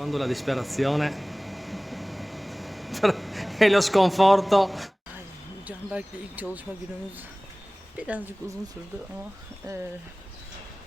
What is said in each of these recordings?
Quando la disperazione e lo sconforto Ay, Canberk'le ilk çalışma günümüz birazcık uzun sürdü ama eee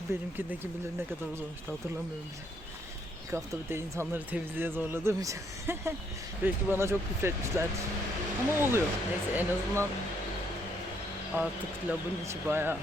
benimkindeki bilir ne kadar uzamıştı hatırlamıyorum bile. İlk hafta bir de insanları temizliğe zorladığım için belki bana çok küfretmişlerdir. Ama oluyor. Neyse en azından artık labın içi bayağı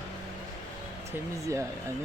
temiz ya yani.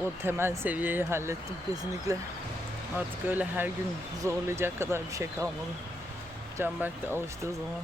O temel seviyeyi hallettim kesinlikle. Artık öyle her gün zorlayacak kadar bir şey kalmadı. Canberk de alıştığı zaman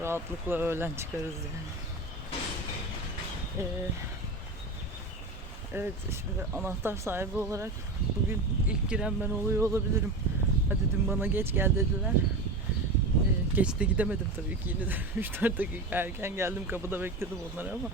rahatlıkla öğlen çıkarız yani. Ee, evet şimdi anahtar sahibi olarak bugün ilk giren ben oluyor olabilirim. Hadi dün bana geç gel dediler. Ee, geç de gidemedim tabii ki yine de 3-4 dakika erken geldim kapıda bekledim onları ama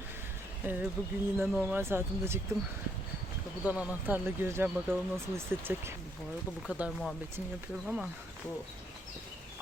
e, bugün yine normal saatimde çıktım. Kapıdan anahtarla gireceğim bakalım nasıl hissedecek. Bu arada bu kadar muhabbetini yapıyorum ama bu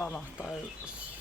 anahtar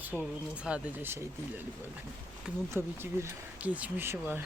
sorunu sadece şey değil hani böyle. Bunun tabii ki bir geçmişi var.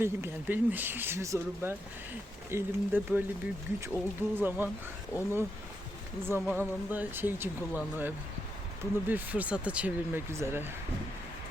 Benim yani benim de hiçbir sorun ben elimde böyle bir güç olduğu zaman onu zamanında şey için kullandım hep. Bunu bir fırsata çevirmek üzere.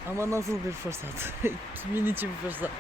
Ama nasıl bir fırsat? Kimin için fırsat?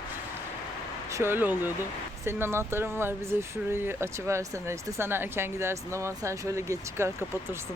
Şöyle oluyordu. Senin anahtarın var bize şurayı açıversene. İşte sen erken gidersin ama sen şöyle geç çıkar kapatırsın.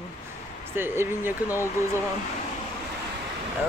İşte evin yakın olduğu zaman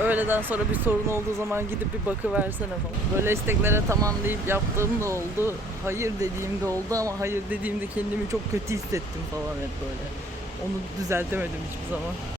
öğleden sonra bir sorun olduğu zaman gidip bir bakıversene falan. Böyle isteklere tamam deyip yaptığım da oldu. Hayır dediğim de oldu ama hayır dediğimde kendimi çok kötü hissettim falan hep böyle. Onu düzeltemedim hiçbir zaman.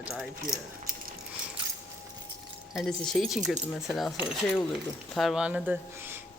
Acayip ya. Neredeyse şey için kötü mesela şey oluyordu. Pervanede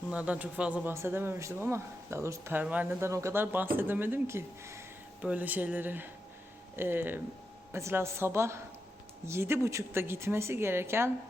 bunlardan çok fazla bahsedememiştim ama daha doğrusu pervaneden o kadar bahsedemedim ki böyle şeyleri. Ee, mesela sabah yedi buçukta gitmesi gereken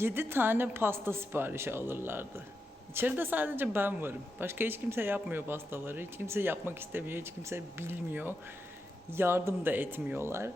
yedi tane pasta siparişi alırlardı. İçeride sadece ben varım. Başka hiç kimse yapmıyor pastaları. Hiç kimse yapmak istemiyor. Hiç kimse bilmiyor. Yardım da etmiyorlar.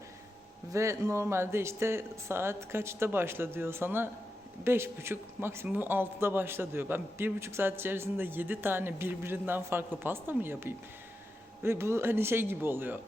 Ve normalde işte saat kaçta başla diyor sana. Beş buçuk maksimum altıda başla diyor. Ben bir buçuk saat içerisinde yedi tane birbirinden farklı pasta mı yapayım? Ve bu hani şey gibi oluyor.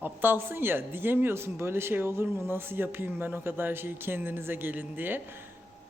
Aptalsın ya diyemiyorsun böyle şey olur mu nasıl yapayım ben o kadar şeyi kendinize gelin diye.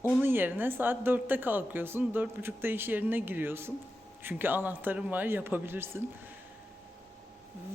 Onun yerine saat dörtte kalkıyorsun. Dört buçukta iş yerine giriyorsun. Çünkü anahtarın var yapabilirsin.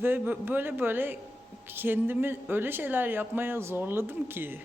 Ve bö- böyle böyle kendimi öyle şeyler yapmaya zorladım ki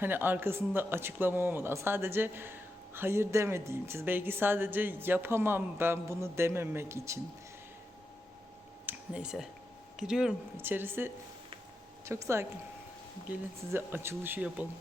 hani arkasında açıklama olmadan sadece hayır demediğim için belki sadece yapamam ben bunu dememek için. Neyse giriyorum içerisi. Çok sakin. Gelin size açılışı yapalım.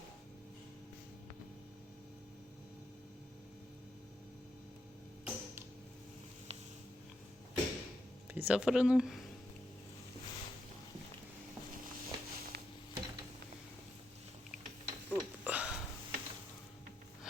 Pizza fırını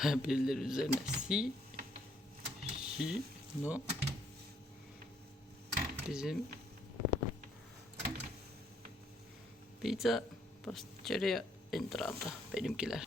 Birileri üzerine si si no bizim pizza pasticeria entrata benimkiler.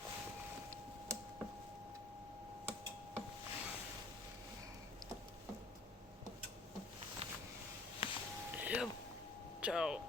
Ciao.